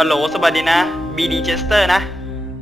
ฮัลโหลสวัสดีนะ BD Chester นะ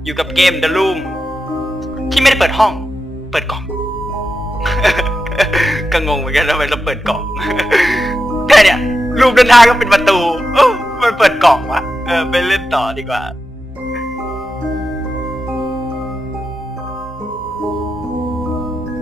อยู่กับเกม The Room ที่ไม่ได้เปิดห้อง เปิดกล่อง ก็งงเหมือนกันทำไมเราเปิดกล่อง แค่เนี้ยรูปเดินทางก็เป็นประตูโอ้มันเปิดกล่องวะเออ ไปเล่นต่อดีกว่า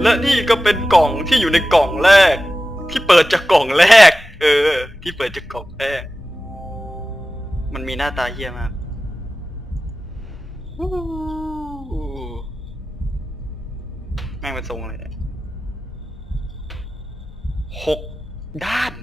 และนี่ก็เป็นกล่องที่อยู่ในกล่องแรก ที่เปิดจากกล่องแรก เออ ที่เปิดจากกล่องแรก มันมีหน้าตาเฮี้ยมากแม่งเป็นทรงเลยเนี่ยหกด้าน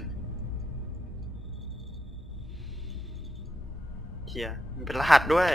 เฮียมันเป็นรหัสด้วย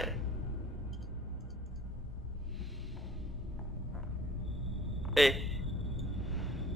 เอ๊ะ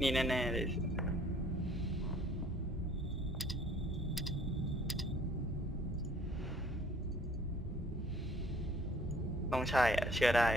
นี่แน่ๆเลย ต้องใช่อะ เชื่อได้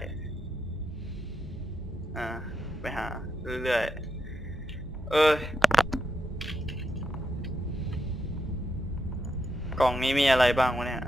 อ่า ไปหา เรื่อยๆ เออกล่องนี้มีอะไรบ้างวะเนี่ย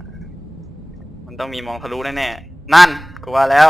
มันต้องมีมองทะลุแน่ๆ นั่น กูว่าแล้ว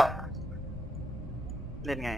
เล่นไง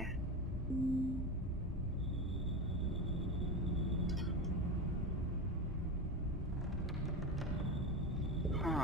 ห้า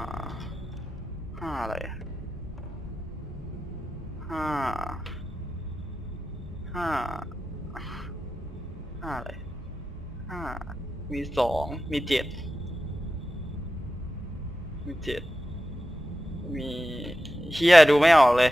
ห้าอะไรอะห้า ห้า ห้าอะไร ห้า มีสอง มีเจ็ด มีเจ็ด มีเฮียดูไม่ออกเลย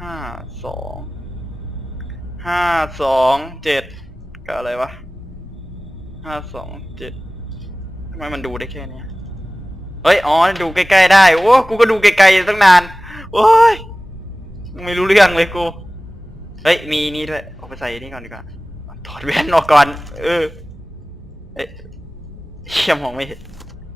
ห้าสอง ห้าสองเจ็ดกับอะไรวะ ห้าสองเจ็ดทำไมมันดูได้แค่นี้เฮ้ย อ๋อ ดูใกล้ๆได้ โอ้ กูก็ดูไกลๆตั้งนาน โอ้ย ไม่รู้เรื่องเลยกู เฮ้ย มีนี่ด้วย เอาไปใส่นี่ก่อนดีกว่า อดแว่นออกก่อน เออเอ๊ะเชี่ยมองไม่เห็น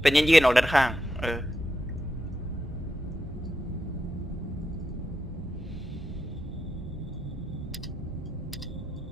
เป็นยืนๆออกด้านข้าง เออ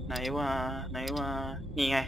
ไหนว่า ไหนว่า นี่ไง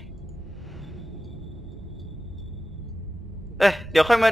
เอ้ย เดี๋ยวค่อยมา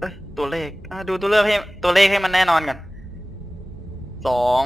เอ้ย ตัวเลข อะ ดูตัวเลขให้ ตัวเลขให้มันแน่นอนก่อน สอง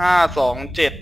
ห้าสองเจ็ด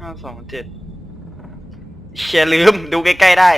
ห้าสองเจ็ดเชียลืม ดูใกล้ๆได้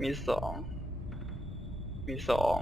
มีสองมีสอง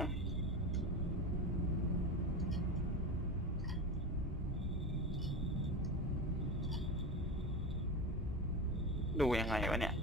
ดูยังไงวะเนี่ย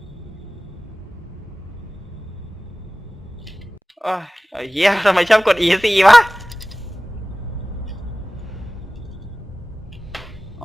โอ้ยไอ้เหี้ยทำไมชอบกด EC วะ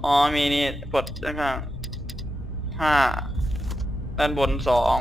อ๋อมีนี่กดด้านข้างห้าด้านบนสอง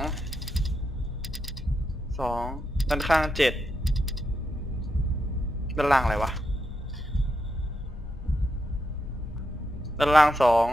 สองด้านข้างเจ็ดด้านล่างอะไรวะด้านล่างสอง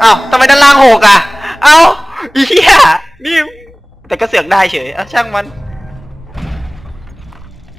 เอ้าทำไมด้านล่างหกอะ เอ้าอีเหี้ยนี่ แต่ก็เสือกได้เฉยอะช่างมัน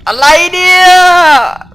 อะไรเนี่ย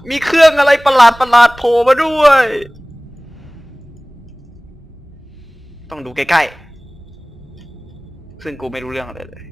มีเครื่องอะไรประหลาดประหลาดโผล่มาด้วย ต้องดูใกล้ๆ ซึ่งกูไม่รู้เรื่องอะไรเลย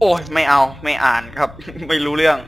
โอ้ยไม่เอาไม่อ่านครับ ไม่รู้เรื่อง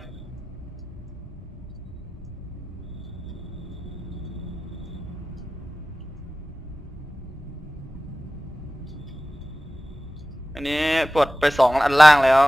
อันนี้ปลดไปสองอันล่างแล้ว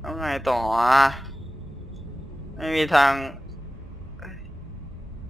เอาไงต่อไม่มีทาง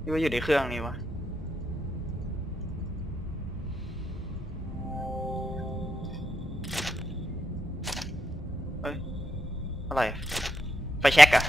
ยนี่ว่าอยู่ในเครื่องนี้วะเอ้ยอะไรไฟแช็กอะ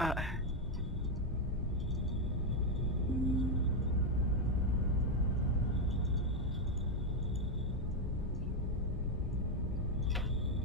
อะ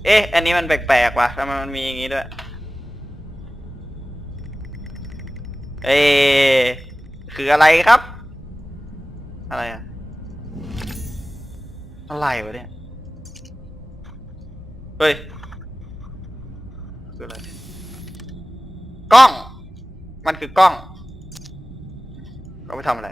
เอ๊ะ อันนี้มันแปลกๆว่ะทำไมมันมีอย่างงี้ด้วย เอ๊ะคืออะไรครับ อะไรอะอะไรวะเนี่ย เฮ้ย คืออะไร กล้อง มันคือกล้องก็ไปทำอะไร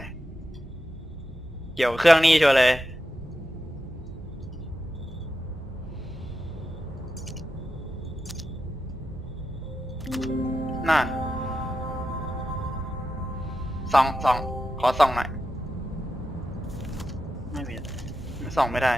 เกี่ยวเครื่องนี้ชัวร์เลย น่าส่องส่อง ขอส่องหน่อย ไม่มีส่องไม่ได้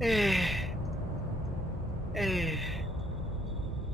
เอ๊ะเอ๊ะ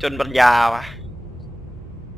จนปัญญาวะ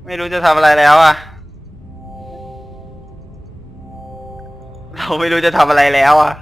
ไม่รู้จะทำอะไรแล้วอะ เราไม่รู้จะทำอะไรแล้วอะ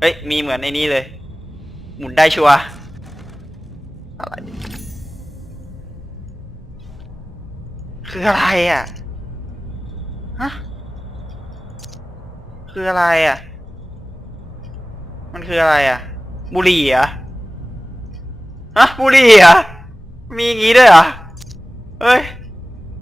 เฮ้ย มีเหมือนไอ้นี่เลย หมุนได้ชัวร์อะไรคืออะไรอะ ฮะ คืออะไรอะ มันคืออะไรอะ บุหรี่เหรอ ฮะ บุหรี่เหรอ มีอย่างงี้ด้วยเหรอเฮ้ย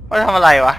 ว่าทำอะไรวะ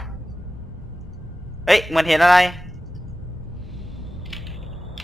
เอ้ยเหมือนเห็นอะไร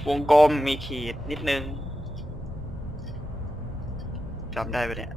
วงกลมมีขีดนิดนึงจำได้ปะเนี่ย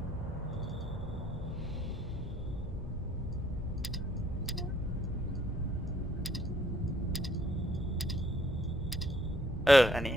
เออ อันนี้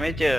ไม่เจอ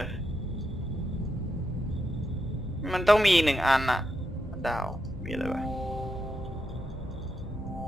มันต้องมีหนึ่งอันอะดาว มีอะไรวะ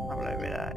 ทำอะไรไม่ได้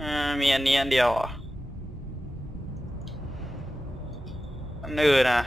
อ่ามีอันนี้อันเดียวเหรออันอื่นนะ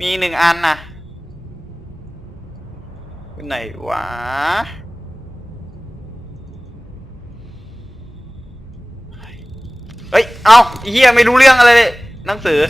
มีหนึ่งอันนะไหนวะ เฮ้ย เอาไอ้เฮียไม่รู้เรื่องอะไรเลย หนังสือ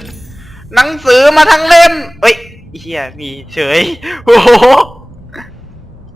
หนังสือมาทั้งเล่มเฮ้ยไอ้เฮียมีเฉย โอ้โห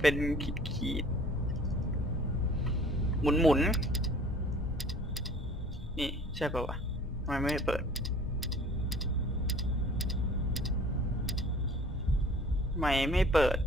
เป็นขีดขีดหมุนหมุน นี่ใช่ป่าวะทำไมไม่เปิด ไม่ไม่เปิด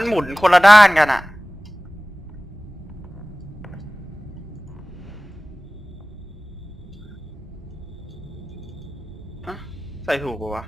มันหมุนคนละด้านกันอะอะใส่ถูกปะวะ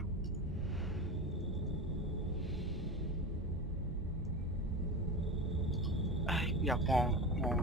อยากมองมอง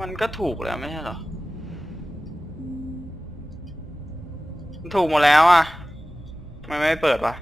มันก็ถูกแล้วไม่ใช่เหรอ มันถูกหมดแล้วอะทำไมไม่เปิดวะ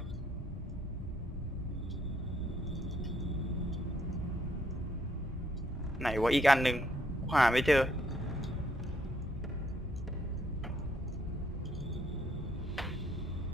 ไหน วะอีกอันหนึ่งหาไม่เจอ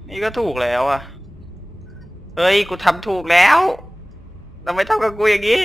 นี่ก็ถูกแล้วอะ เฮ้ย กูทำถูกแล้วทำไมทำกับกูอย่างนี้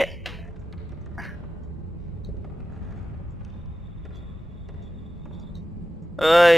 เอ้ย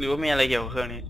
หรือว่ามีอะไรเกี่ยวกับเครื่องนี้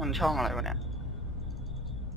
มันช่องอะไรวะเนี่ย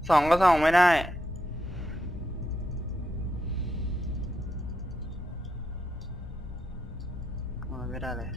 สองก็สองไม่ได้มันไม่ได้เลย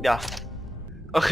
เดี๋ยว โอเค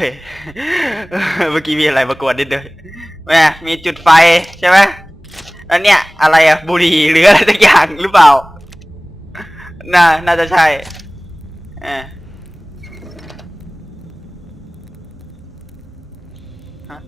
เมื่อกี้มีอะไรมากวนนิดเดียวแม่มีจุดไฟใช่ไหมแล้วเนี่ย อะไรอะบุหรี่หรืออะไรสักอย่างหรือเปล่า น่า น่าจะใช่เออฮะ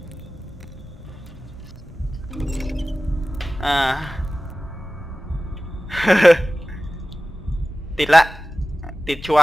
อ่า ติดละ ติดชัว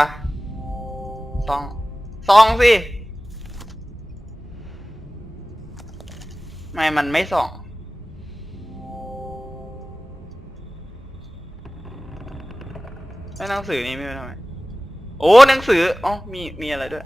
ซองซองสิ ไม่ มันไม่ส่อง แล้วหนังสือนี่ไม่รู้ทำไมโอ้หนังสืออ๋อมีมีอะไรด้วย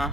ฮะ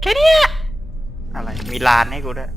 แค่เนี้ยอะไรมีลานให้กูด้วย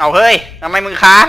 เอาเฮ้ยทำไมมึงค้าง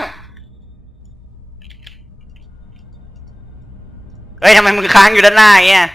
เฮ้ยทำไมมึงค้างอยู่ด้านหน้าอย่างเงี้ย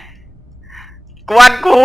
กวนกู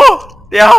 เดี๋ยว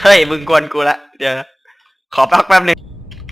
เฮ้ย มึงกวนกูละ เดี๋ยว ขอพักแป๊บหนึง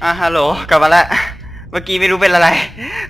อะฮัลโหล กลับมาล้วเมื่อกี้ไม่รู้เป็นอะไร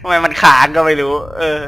ทำไมมันค้างก็ไม่รู้ เออ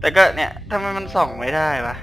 แต่ก็เนี่ยทำไมมันส่องไม่ได้วะ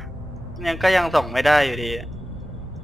ยังก็ยังส่งไม่ได้อยู่ดี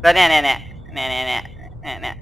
แล้วเนี่ยเนี่ยเนี่ยเนี่ยเนี่ยเนี่ยเนี่ยเนี่ย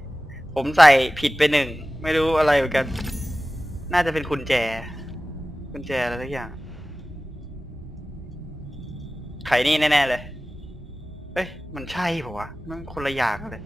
ผมใส่ผิดไปหนึ่ง ไม่รู้อะไรเหมือนกัน น่าจะเป็นกุญแจกุญแจอะไรสักอย่าง ไขนี่แน่ๆเลย เอ้ย มันใช่ปะวะ มันคนละอย่างเลย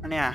อันเนี้ย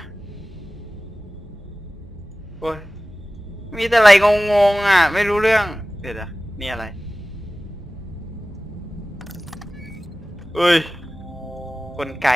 โอ้ยมีแต่อะไรงงๆอะ ไม่รู้เรื่อง เดี๋ยวนะนี่อะไร เอ้ยกลไก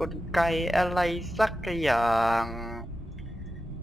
กลไกอะไรสักอย่าง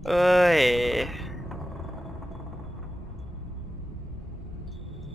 เอ้ย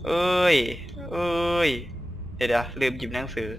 เอ้ย เอ้ย เดี๋ยวเดี๋ยวลืมหยิบหนังสือ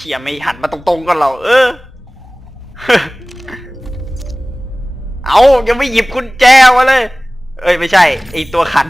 เชียไม่หันมาตรงๆกันเรา เออ เอายังไม่หยิบกุญแจมาเลย เอ้ยไม่ใช่ไอตัวขัน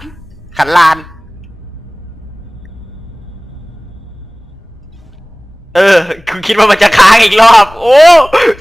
ขันลาน เออคุณคิดว่ามันจะค้างอีกรอบ โอ้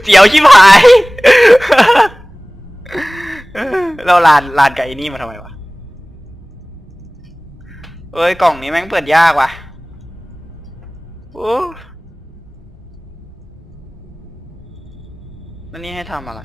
เสียวชิบหายเราลานลานกับไอ้นี่มาทำไมวะเอ้ยกล่องนี้แม่งเปิดยากว่ะโอ้ แล้วนี่ให้ทำอะไร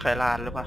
ใครลานหรือเปล่า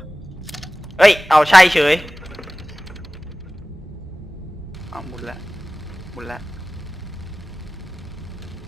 เอ้ย เอาใช่เฉย เอาหมุนละหมุนละ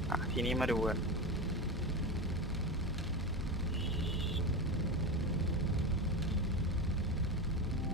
อะทีนี้มาดูกัน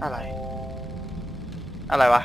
อะไร อะไรวะ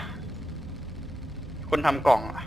คนทำกล่องอะ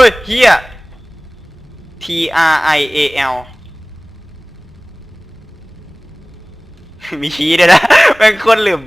อ้ยเฮีย T R I A L มีชี้ด้วยนะแม่งคนลืม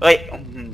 เฮ้ยอื้อหือ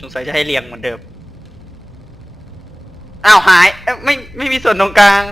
สงสัยจะให้เรียงเหมือนเดิม อ้าวหายเอ้ยไม่ไม่มีส่วนตรงกลาง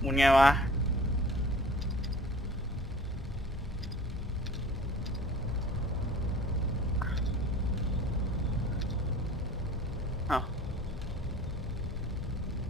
หมุนไงวะ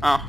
อ้าว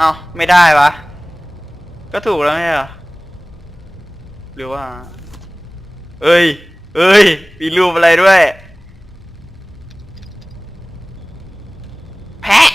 อ้าวไม่ได้วะ ก็ถูกแล้วไม่เหรอ หรือว่า เอ้ย เอ้ย มีรูปอะไรด้วย แพะ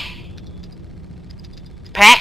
แพะ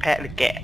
แพะหรือแกะ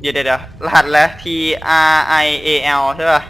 เดี๋ยวเดี๋ยวรหัสแล้ว T R I A L ใช่ป่ะ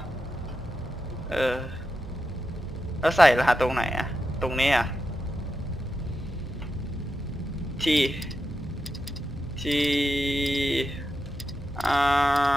เออ แล้วใส่รหัสตรงไหนอะตรงนี้อะ T T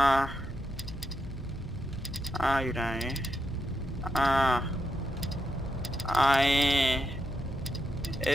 R R อยู่ไหน R ไอเอ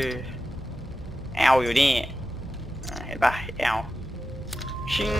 อลอยู่นี่ เห็นปะแอล ชิง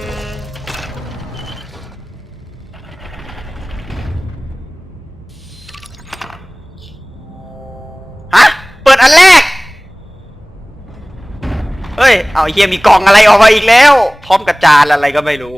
ฮะ เปิดอันแรก เฮ้ย เอาเฮียมีกล่องอะไรออกมาอีกแล้ว พร้อมกับจานอะไรก็ไม่รู้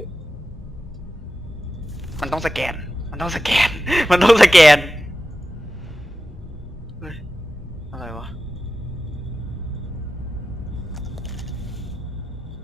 มันต้องสแกน มันต้องสแกน มันต้องสแกน อะไรวะ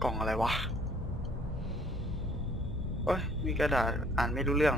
กล่องอะไรวะ อ้ย มีกระดาษอ่านไม่รู้เรื่อง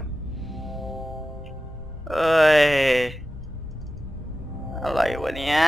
เอ้ย อะไรวะเนี้ย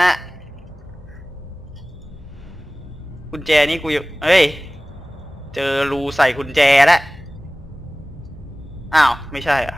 กุญแจนี่กูยเฮ้ย เจอรูใส่กุญแจแล้ว อ้าว ไม่ใช่อะ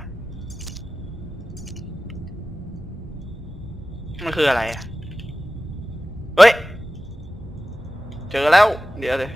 มันคืออะไรอะ เฮ้ย เจอแล้ว เดี๋ยวเลย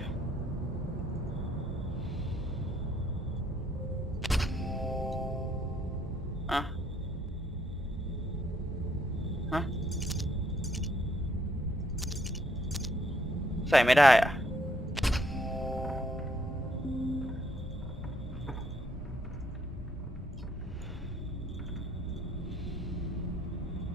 ใส่ไม่ได้อะ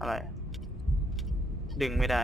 อะไร ดึงไม่ได้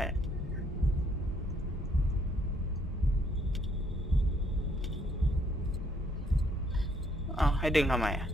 อ้าว ให้ดึงทำไมอะ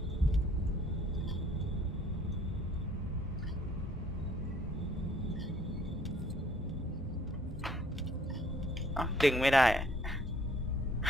อ้าว ดึงไม่ได้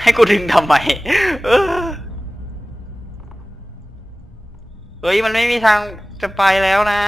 ให้กูดึงทำไมเออเฮ้ยมันไม่มีทางจะไปแล้วนะ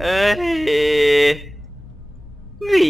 เอ้ยหวี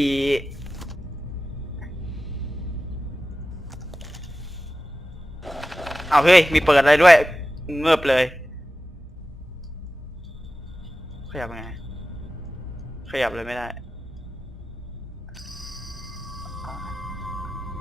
เอาเฮ้ย มีเปิดอะไรด้วย เงือบเลย ขยับไง ขยับเลยไม่ได้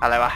อะไรวะ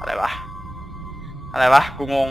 อะไรวะ อะไรวะ กูงง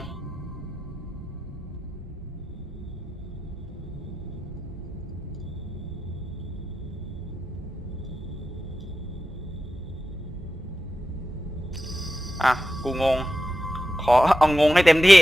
อะ กูงง ขอเอางงให้เต็มที่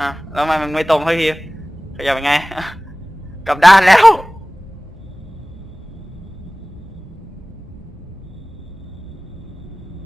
อะ แล้วทำไมมันไม่ตรงสักทีขยับยังไง กลับด้านแล้ว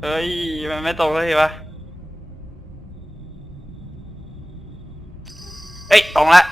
เฮ้ย มันไม่ตรงสักทีวะเอ้ย ตรงละ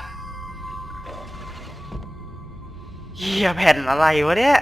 เฮียแผ่นอะไรวะเนี่ย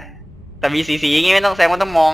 แต่มีสีๆอย่างงี้ไม่ต้องแซงว่าต้องมอง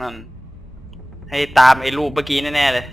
นั่นให้ตามไอ้รูปเมื่อกี้แน่ๆเลย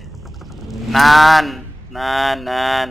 นาน นานนาน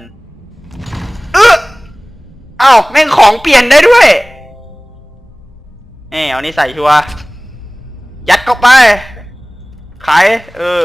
เออเอ้าแม่งของเปลี่ยนได้ด้วยเอ้เอานี่ใส่ชัวยัดเข้าไป ขายเออ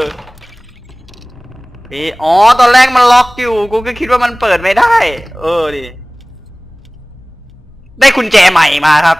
พี่อ๋อ ตอนแรกมันล็อกอยู่ กูก็คิดว่ามันเปิดไม่ได้ เออดิ ได้กุญแจใหม่มาครับ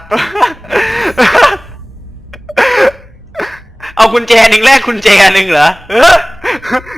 เอากุญแจหนึ่งแรกกุญแจหนึ่งเหรอเออ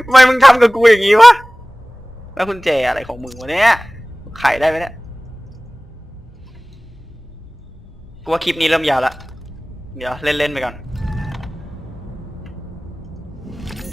ทำไมมึงทำกับกูอย่างนี้วะ แล้วกุญแจอะไรของมึงวะเนี่ยไขได้ไหมเนี่ย กูว่าคลิปนี้เริ่มยาวละ เดี๋ยวเล่นๆไปก่อน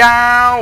ดาว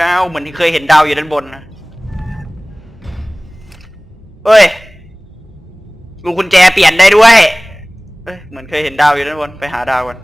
ดาวเหมือนเคยเห็นดาวอยู่ด้านบนนะเอ้ยลูกุญแจเปลี่ยนได้ด้วย เอ้ยเหมือนเคยเห็นดาวอยู่ด้านบนไปหาดาวกัน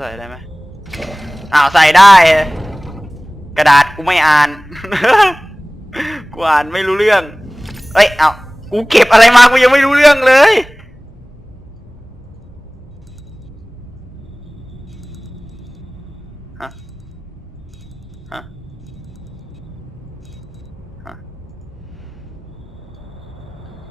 ใส่ได้ไหมอ้าวใส่ได้ กระดาษกูไม่อ่าน กูอ่านไม่รู้เรื่อง เอ้ยเอากูเก็บอะไรมากูยังไม่รู้เรื่องเลย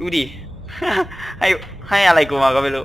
ดูดิ ให้ให้อะไรกูมาก็ไม่รู้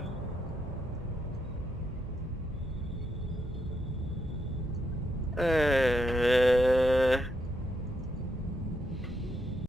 เออ